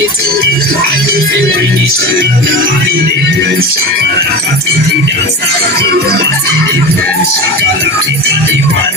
I to to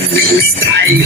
new style.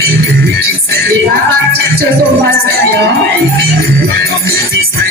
Sell it,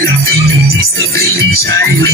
of the discipline child.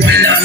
When I'm.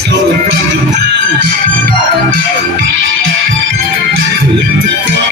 Stolen from Japan.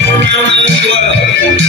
Around the world.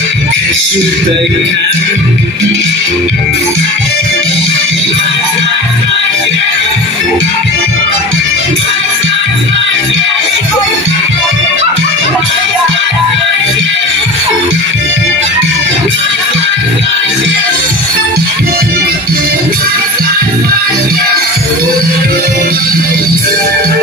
They can.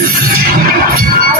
dyan? Para semua dyan. Kami.